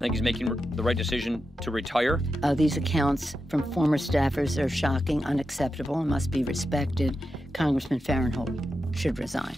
think he's making the right decision to retire. Uh, these accounts from former staffers are shocking, unacceptable, and must be respected. Congressman Farenthold should resign.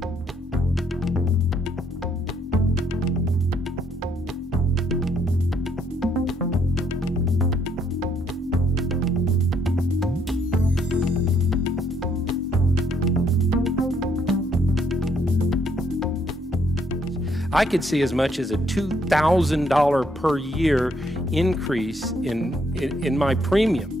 I could see as much as a $2,000 per year increase in, in, in, my premium.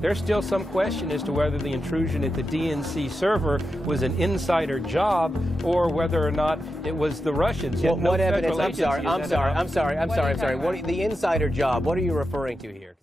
There's still some question as to whether the intrusion at the DNC server was an insider job or whether or not it was the Russians. Well, no what evidence? I'm sorry. I'm sorry. I'm sorry. I'm sorry. I'm sorry. What the insider job? What are you referring to here?